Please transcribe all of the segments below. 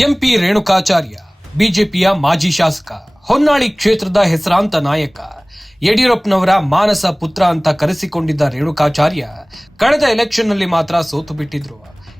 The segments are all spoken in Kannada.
ಎಂಪಿ ರೇಣುಕಾಚಾರ್ಯ, ಬಿಜೆಪಿಯ ಮಾಜಿ ಶಾಸಕ, ಹೊನ್ನಾಳಿ ಕ್ಷೇತ್ರದ ಹೆಸರಾಂತ ನಾಯಕ, ಯಡಿಯೂರಪ್ಪನವರ ಮಾನಸ ಪುತ್ರ ಅಂತ ಕರೆಸಿಕೊಂಡಿದ್ದ ರೇಣುಕಾಚಾರ್ಯ ಕಳೆದ ಎಲೆಕ್ಷನ್ನಲ್ಲಿ ಮಾತ್ರ ಸೋತು ಬಿಟ್ಟಿದ್ರು.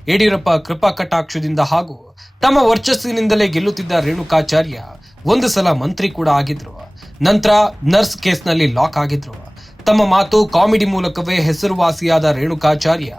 ಯಡಿಯೂರಪ್ಪ ಕೃಪಾ ಕಟಾಕ್ಷದಿಂದ ಹಾಗೂ ತಮ್ಮ ವರ್ಚಸ್ಸಿನಿಂದಲೇ ಗೆಲ್ಲುತ್ತಿದ್ದ ರೇಣುಕಾಚಾರ್ಯ ಒಂದು ಸಲ ಮಂತ್ರಿ ಕೂಡ ಆಗಿದ್ರು. ನಂತರ ನರ್ಸ್ ಕೇಸ್ನಲ್ಲಿ ಲಾಕ್ ಆಗಿದ್ರು. ತಮ್ಮ ಮಾತು ಕಾಮಿಡಿ ಮೂಲಕವೇ ಹೆಸರುವಾಸಿಯಾದ ರೇಣುಕಾಚಾರ್ಯ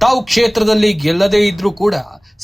ತಾವು ಕ್ಷೇತ್ರದಲ್ಲಿ ಗೆಲ್ಲದೇ ಇದ್ರೂ ಕೂಡ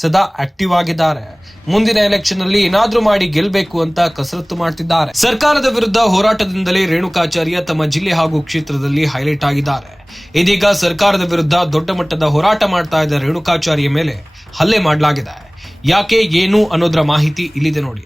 ಸದಾ ಆಕ್ಟಿವ್ ಆಗಿದ್ದಾರೆ. ಮುಂದಿನ ಎಲೆಕ್ಷನ್ ಅಲ್ಲಿ ಏನಾದ್ರೂ ಮಾಡಿ ಗೆಲ್ಬೇಕು ಅಂತ ಕಸರತ್ತು ಮಾಡ್ತಿದ್ದಾರೆ. ಸರ್ಕಾರದ ವಿರುದ್ಧ ಹೋರಾಟದಿಂದಲೇ ರೇಣುಕಾಚಾರ್ಯ ತಮ್ಮ ಜಿಲ್ಲೆ ಹಾಗೂ ಕ್ಷೇತ್ರದಲ್ಲಿ ಹೈಲೈಟ್ ಆಗಿದ್ದಾರೆ. ಇದೀಗ ಸರ್ಕಾರದ ವಿರುದ್ಧ ದೊಡ್ಡ ಮಟ್ಟದ ಹೋರಾಟ ಮಾಡ್ತಾ ಇದ್ದ ರೇಣುಕಾಚಾರ್ಯ ಮೇಲೆ ಹಲ್ಲೆ ಮಾಡಲಾಗಿದೆ. ಯಾಕೆ, ಏನು ಅನ್ನೋದರ ಮಾಹಿತಿ ಇಲ್ಲಿದೆ ನೋಡಿ.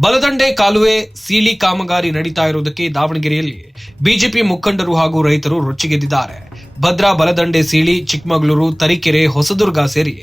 ಬಲದಂಡೆ ಕಾಲುವೆ, ಸೀಲಿ ಕಾಮಗಾರಿ ನಡೀತಾ ಇರುವುದಕ್ಕೆ ದಾವಣಗೆರೆಯಲ್ಲಿ ಬಿಜೆಪಿ ಮುಖಂಡರು ಹಾಗೂ ರೈತರು ರೊಚ್ಚಿಗೆದ್ದಿದ್ದಾರೆ. ಭದ್ರಾ ಬಲದಂಡೆ ಸೀಳಿ ಚಿಕ್ಕಮಗಳೂರು, ತರೀಕೆರೆ, ಹೊಸದುರ್ಗ ಸೇರಿ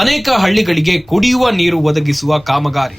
ಅನೇಕ ಹಳ್ಳಿಗಳಿಗೆ ಕುಡಿಯುವ ನೀರು ಒದಗಿಸುವ ಕಾಮಗಾರಿ.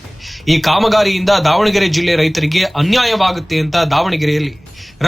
ಈ ಕಾಮಗಾರಿಯಿಂದ ದಾವಣಗೆರೆ ಜಿಲ್ಲೆ ರೈತರಿಗೆ ಅನ್ಯಾಯವಾಗುತ್ತೆ ಅಂತ ದಾವಣಗೆರೆಯಲ್ಲಿ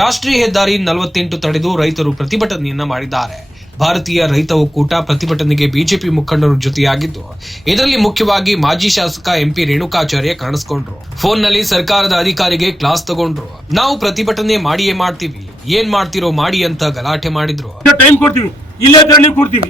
ರಾಷ್ಟ್ರೀಯ ಹೆದ್ದಾರಿ ನಲವತ್ತೆಂಟು ತಡೆದು ರೈತರು ಪ್ರತಿಭಟನೆಯನ್ನ ಮಾಡಿದ್ದಾರೆ. ಭಾರತೀಯ ರೈತ ಒಕ್ಕೂಟ ಪ್ರತಿಭಟನೆಗೆ ಬಿಜೆಪಿ ಮುಖಂಡರು ಜೊತೆಯಾಗಿದ್ದು, ಇದರಲ್ಲಿ ಮುಖ್ಯವಾಗಿ ಮಾಜಿ ಶಾಸಕ ಎಂಪಿ ರೇಣುಕಾಚಾರ್ಯ ಕಾಣಿಸ್ಕೊಂಡ್ರು. ಫೋನ್ನಲ್ಲಿ ಸರ್ಕಾರದ ಅಧಿಕಾರಿಗೆ ಕ್ಲಾಸ್ ತಗೊಂಡ್ರು. ನಾವು ಪ್ರತಿಭಟನೆ ಮಾಡಿಯೇ ಮಾಡ್ತೀವಿ. ಏನ್ ಮಾಡ್ತಿರೋ ಮಾಡಿ ಅಂತ ಗಲಾಟೆ ಮಾಡಿದ್ರು? ಟೈಮ್ ಕೊಡ್ತೀವಿ. ಇಲ್ಲೇ ನೀವು ಕೊಡ್ತೀವಿ.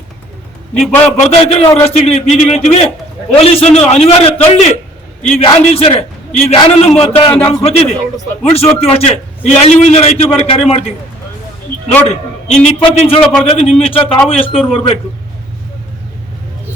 ನೀವು ಬರ್ತಾ ಇದ್ರೆ ನಾವು ರಸ್ತೆಗೆ ಬೀದಿಗೆ ಪೊಲೀಸ್ ಪೊಲೀಸನ್ನು ಅನಿವಾರ್ಯ ತಳ್ಳಿ. ಈ ವ್ಯಾನ್ ನಿಲ್ಸರೆ ಈ ವ್ಯಾನ್ ಅನ್ನು ನಾವು ಗೊತ್ತಿದ್ವಿ ಗೊತ್ತಿದೆ. ಉಳಿಸಿ ಹೋಗ್ತೀವಿ ಅಷ್ಟೇ. ಈ ಹಳ್ಳಿಗಳಿಂದ ರೈತರು ಬರೀ ಕರೆ ಮಾಡ್ತೀವಿ. ನೋಡ್ರಿ ಇನ್ ಇಪ್ಪತ್ತು ನಿಮಿಷ ಒಳಗೆ ಬರ್ತದೆ ನಿಮ್ಮ ಇಷ್ಟ ತಾವು ಎಷ್ಟು ಅವ್ರು ಬರ್ಬೇಕು.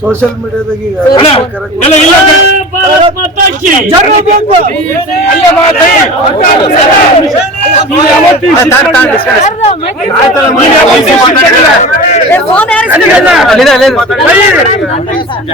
ಸೋಷಿಯಲ್ ಮೀಡಿಯಾದಾಗ ಇಲ್ಲ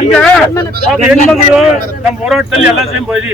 ಈಗ ಹೆಣ್ಮಗಳು ನಮ್ಮ ಹೋರಾಟದಲ್ಲಿ ಎಲ್ಲ ಸೇಮ್ ಬರೀ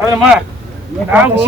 ಅದಮ್ಮ ನಾವು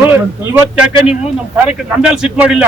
ಇವತ್ತು ಯಾಕೆ ನೀವು ನಮ್ಮ ಕಾರ್ಯಕ್ಕೆ ನಮ್ಮ ಮೇಲೆ ಸಿಟ್ ಮಾಡಿಲ್ಲ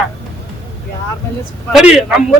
ಸರಿ ನಮ್ಮ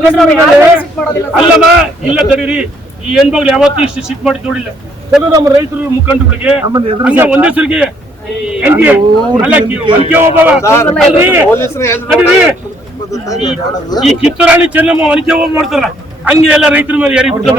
ಅಲ್ಲಮ್ಮ ಇಲ್ಲ ತಡೀರಿ. ಈ ಹೆಣ್ಮಗಳು ಯಾವತ್ತೂ ಇಷ್ಟು ಸಿಟ್ ಮಾಡಿ ನೋಡಿಲ್ಲ ಸರಿ ನಮ್ಮ ರೈತರು ಮುಖಂಡಗಳಿಗೆ ಒಂದೇ ಸರಿಗೆ. ಈ ಕಿತ್ತೂರಾಣಿ ಚೆನ್ನಮ್ಮ ಒನಕೆ ಹೋಗಿ ಮಾಡ್ತಾರ. ಹಂಗೆ ಎಲ್ಲ ರೈತರ ಮೇಲೆ ಏರಿ ಬಿಟ್ಟು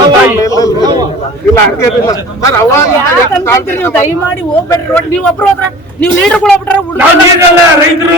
ದಯಮಾಡಿ ಹೋಗ್ಬೇಡ್ರಿ ರೋಡ್. ನೀವು ಒಬ್ರು ಹೋದ್ರ ನೀವು ಲೀಡರ್ ಕೂಡ ಬಿಟ್ಟರೆ ರೈತರು.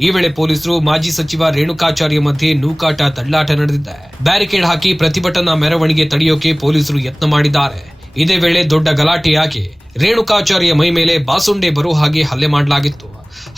ಈ ವೇಳೆ ಪೊಲೀಸರು ಮಾಜಿ ಸಚಿವ ರೇಣುಕಾಚಾರ್ಯ ಮಧ್ಯೆ ನೂಕಾಟ ತಳ್ಳಾಟ ನಡೆದಿದೆ. ಬ್ಯಾರಿಕೇಡ್ ಹಾಕಿ ಪ್ರತಿಭಟನಾ ಮೆರವಣಿಗೆ ತಡೆಯೋಕೆ ಪೊಲೀಸರು ಯತ್ನ ಮಾಡಿದ್ದಾರೆ. ಇದೇ ವೇಳೆ ದೊಡ್ಡ ಗಲಾಟೆಯಾಗಿ ರೇಣುಕಾಚಾರ್ಯ ಮೈ ಮೇಲೆ ಬಾಸುಂಡೆ ಬರೋ ಹಾಗೆ ಹಲ್ಲೆ ಮಾಡಲಾಗಿತ್ತು.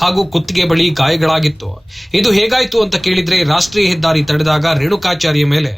ಹಾಗೂ ಕುತ್ತಿಗೆ ಬಳಿ ಗಾಯಗಳಾಗಿತ್ತು. ಇದು ಹೇಗಾಯ್ತು ಅಂತ ಕೇಳಿದ್ರೆ ರಾಷ್ಟ್ರೀಯ ಹೆದ್ದಾರಿ ತಡೆದಾಗ ರೇಣುಕಾಚಾರ್ಯ ಮೇಲೆ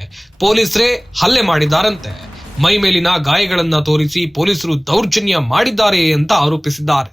ಪೊಲೀಸರೇ ಹಲ್ಲೆ ಮಾಡಿದ್ದಾರಂತೆ ಮೈ ಮೇಲಿನ ಗಾಯಗಳನ್ನ ತೋರಿಸಿ ಪೊಲೀಸರು ದೌರ್ಜನ್ಯ ಮಾಡಿದ್ದಾರೆ ಅಂತ ಆರೋಪಿಸಿದ್ದಾರೆ.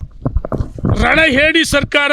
ರಣಹೇಡಿ ಸರ್ಕಾರ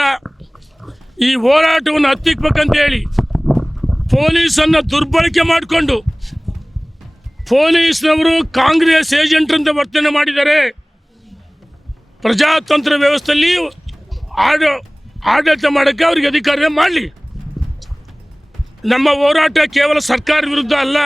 ಈ ಹೋರಾಟವನ್ನು ಹತ್ತಿಕ್ಬೇಕಂತ ಹೇಳಿ ಪೊಲೀಸನ್ನ ದುರ್ಬಳಕೆ ಮಾಡಿಕೊಂಡು ಪೊಲೀಸ್ನವರು ಕಾಂಗ್ರೆಸ್ ಏಜೆಂಟ್ ಅಂತ ವರ್ತನೆ ಮಾಡಿದ್ದಾರೆ. ಪ್ರಜಾತಂತ್ರ ವ್ಯವಸ್ಥೆಯಲ್ಲಿ ಆಡ, ಆಡಳಿತ ಮಾಡೋಕ್ಕೆ ಅವ್ರಿಗೆ ಅಧಿಕಾರ ಮಾಡಲಿ. ನಮ್ಮ ಹೋರಾಟ ಕೇವಲ ಸರ್ಕಾರ ವಿರುದ್ಧ ಅಲ್ಲ,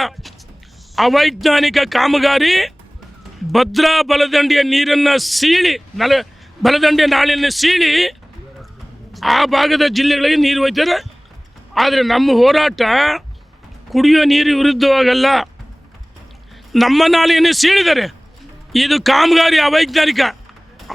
ಅವೈಜ್ಞಾನಿಕ ಕಾಮಗಾರಿ, ಭದ್ರಾ ಬಲದಂಡೆಯ ನೀರನ್ನು ಸೀಳಿ, ನಲ, ಬಲದಂಡೆಯ ನಾಳೆಯನ್ನು ಸೀಳಿ, ಆ ಭಾಗದ ಜಿಲ್ಲೆಗಳಿಗೆ ನೀರು ಒಯ್ತಾರೆ. ಆದರೆ ನಮ್ಮ ಹೋರಾಟ ಕುಡಿಯೋ ನೀರು ವಿರುದ್ಧವಾಗಲ್ಲ. ನಮ್ಮ ನಾಲೆಯನ್ನೇ ಸೀಳಿದ್ದಾರೆ ಇದು ಕಾಮಗಾರಿ ಅವೈಜ್ಞಾನಿಕ.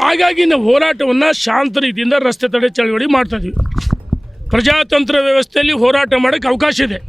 ಹಾಗಾಗಿ ನಾವು ಹೋರಾಟವನ್ನು ಶಾಂತ ರೀತಿಯಿಂದ ರಸ್ತೆ ತಡೆ ಚಳವಳಿ ಮಾಡ್ತಾ ಇದೀವಿ. ಪ್ರಜಾತಂತ್ರ ವ್ಯವಸ್ಥೆಯಲ್ಲಿ ಹೋರಾಟ ಮಾಡೋಕ್ಕೆ ಅವಕಾಶ ಇದೆ.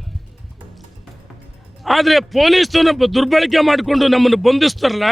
ಆದರೆ ಪೊಲೀಸರು ದುರ್ಬಳಕೆ ಮಾಡಿಕೊಂಡು ನಮ್ಮನ್ನು ಬಂಧಿಸ್ತಾರಲ್ಲ,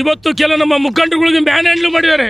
ಇವತ್ತು ಕೆಲ ನಮ್ಮ ಮುಖಂಡರುಗಳಿಗೆ ಮ್ಯಾನ್ ಹ್ಯಾಂಡ್ಲ್ ಮಾಡಿದ್ದಾರೆ.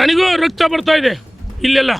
ನನಗೂ ರಕ್ತ ಬರ್ತಾ ಇದೆ ಇಲ್ಲೆಲ್ಲ.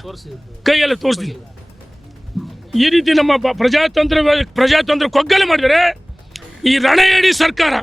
ಕೈಯೆಲ್ಲ ತೋರಿಸ್ತೀನಿ ಈ ರೀತಿ ನಮ್ಮ ಪ್ರಜಾತಂತ್ರ ಪ್ರಜಾತಂತ್ರ ಕೊಗ್ಗಲೆ ಮಾಡಿದರೆ ಈ ರಣಯಡಿ ಸರ್ಕಾರ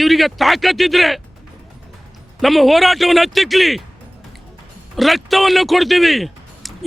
ಇವರಿಗೆ ತಾಕತ್ತಿದ್ರೆ ನಮ್ಮ ಹೋರಾಟವನ್ನು ಹತ್ತಿಕ್ಲಿ. ರಕ್ತವನ್ನು ಕೊಡ್ತೀವಿ.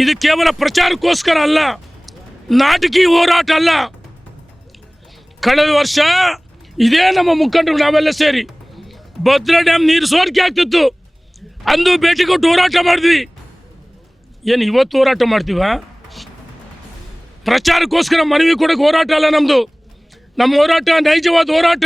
ಇದು ಕೇವಲ ಪ್ರಚಾರಕ್ಕೋಸ್ಕರ ಅಲ್ಲ, ನಾಟಕೀಯ ಹೋರಾಟ ಅಲ್ಲ. ಕಳೆದ ವರ್ಷ ಇದೇ ನಮ್ಮ ಮುಖಂಡರು ನಾವೆಲ್ಲ ಸೇರಿ ಭದ್ರಾ ಡ್ಯಾಮ್ ನೀರು ಸೋರಿಕೆ ಆಗ್ತಿತ್ತು. ಅಂದು ಭೇಟಿ ಕೊಟ್ಟು ಹೋರಾಟ ಮಾಡಿದ್ವಿ. ಏನು ಇವತ್ತು ಹೋರಾಟ ಮಾಡ್ತೀವ? ಪ್ರಚಾರಕ್ಕೋಸ್ಕರ ಮನವಿ ಕೊಡೋಕೆ ಹೋರಾಟ ಅಲ್ಲ ನಮ್ಮದು ನಮ್ಮ ಹೋರಾಟ ನೈಜವಾದ ಹೋರಾಟ.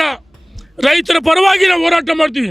ರೈತರ ಪರವಾಗಿ ನಾವು ಹೋರಾಟ ಮಾಡ್ತೀವಿ.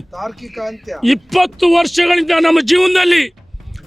ಇಪ್ಪತ್ತು ವರ್ಷಗಳಿಂದ ನಮ್ಮ ಜೀವನದಲ್ಲಿ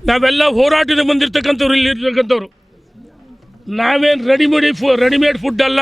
ನಾವೆಲ್ಲ ಹೋರಾಟದ ಬಂದಿರ್ತಕ್ಕಂಥವ್ರು ಇಲ್ಲಿ ಇರ್ತಕ್ಕಂಥವ್ರು. ನಾವೇನು ರೆಡಿಮೇಡಿ ಫು ರೆಡಿಮೇಡ್ ಫುಡ್ ಅಲ್ಲ.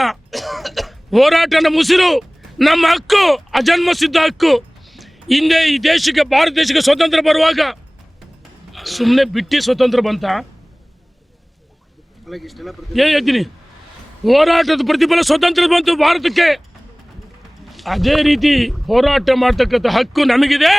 ಹೋರಾಟ ನಮ್ಮ ಉಸಿರು ನಮ್ಮ ಹಕ್ಕು ಅಜನ್ಮ ಸಿದ್ಧ ಹಕ್ಕು. ಹಿಂದೆ ಈ ದೇಶಕ್ಕೆ ಭಾರತ ದೇಶಕ್ಕೆ ಸ್ವತಂತ್ರ ಬರುವಾಗ ಸುಮ್ಮನೆ ಬಿಟ್ಟು ಸ್ವತಂತ್ರ ಬಂತ? ಏನು ಹೇಳ್ತೀನಿ? ಹೋರಾಟದ ಪ್ರತಿಫಲ ಸ್ವತಂತ್ರ ಬಂತು ಭಾರತಕ್ಕೆ. ಅದೇ ರೀತಿ ಹೋರಾಟ ಮಾಡ್ತಕ್ಕಂಥ ಹಕ್ಕು ನಮಗಿದೆ.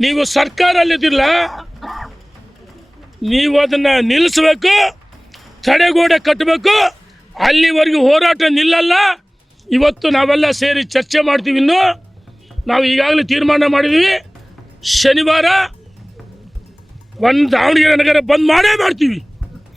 ನೀವು ಸರ್ಕಾರ ಅಲ್ಲಿದ್ದಿಲ್ಲ ನೀವು ಅದನ್ನು ನಿಲ್ಲಿಸಬೇಕು, ತಡೆಗೋಡೆ ಕಟ್ಟಬೇಕು. ಅಲ್ಲಿವರೆಗೂ ಹೋರಾಟ ನಿಲ್ಲಲ್ಲ. ಇವತ್ತು ನಾವೆಲ್ಲ ಸೇರಿ ಚರ್ಚೆ ಮಾಡ್ತೀವಿ ಇನ್ನು. ನಾವು ಈಗಾಗಲೇ ತೀರ್ಮಾನ ಮಾಡಿದ್ದೀವಿ. ಶನಿವಾರ ಒಂದು ದಾವಣಗೆರೆ ನಗರ ಬಂದ್ ಮಾಡೇ ಮಾಡ್ತೀವಿ.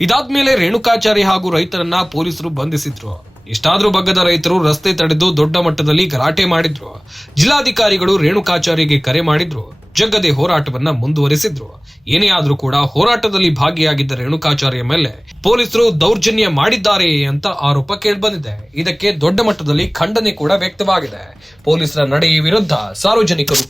ಇದಾದ್ಮೇಲೆ ರೇಣುಕಾಚಾರಿ ಹಾಗೂ ರೈತರನ್ನ ಪೊಲೀಸರು ಬಂಧಿಸಿದ್ರು. ಇಷ್ಟಾದ್ರೂ ಬಗ್ಗದ ರೈತರು ರಸ್ತೆ ತಡೆದು ದೊಡ್ಡ ಮಟ್ಟದಲ್ಲಿ ಗಲಾಟೆ ಮಾಡಿದ್ರು. ಜಿಲ್ಲಾಧಿಕಾರಿಗಳು ರೇಣುಕಾಚಾರ್ಯಗೆ ಕರೆ ಮಾಡಿದ್ರು. ಜಗ್ಗದೆ ಹೋರಾಟವನ್ನ ಮುಂದುವರೆಸಿದ್ರು. ಏನೇ ಆದ್ರೂ ಕೂಡ ಹೋರಾಟದಲ್ಲಿ ಭಾಗಿಯಾಗಿದ್ದ ರೇಣುಕಾಚಾರ್ಯ ಮೇಲೆ ಪೊಲೀಸರು ದೌರ್ಜನ್ಯ ಮಾಡಿದ್ದಾರೆ ಅಂತ ಆರೋಪ ಕೇಳಿಬಂದಿದೆ. ಇದಕ್ಕೆ ದೊಡ್ಡ ಮಟ್ಟದಲ್ಲಿ ಖಂಡನೆ ಕೂಡ ವ್ಯಕ್ತವಾಗಿದೆ. ಪೊಲೀಸರ ನಡೆಯ ವಿರುದ್ಧ ಸಾರ್ವಜನಿಕರು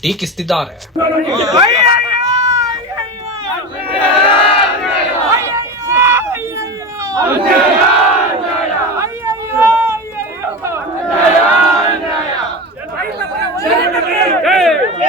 ಟೀಕಿಸುತ್ತಿದ್ದಾರೆ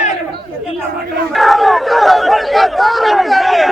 இந்த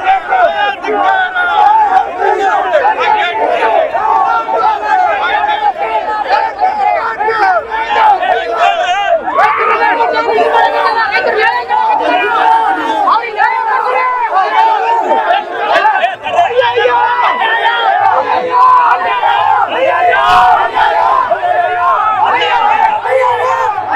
மக்கள்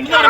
அடிச்சாரு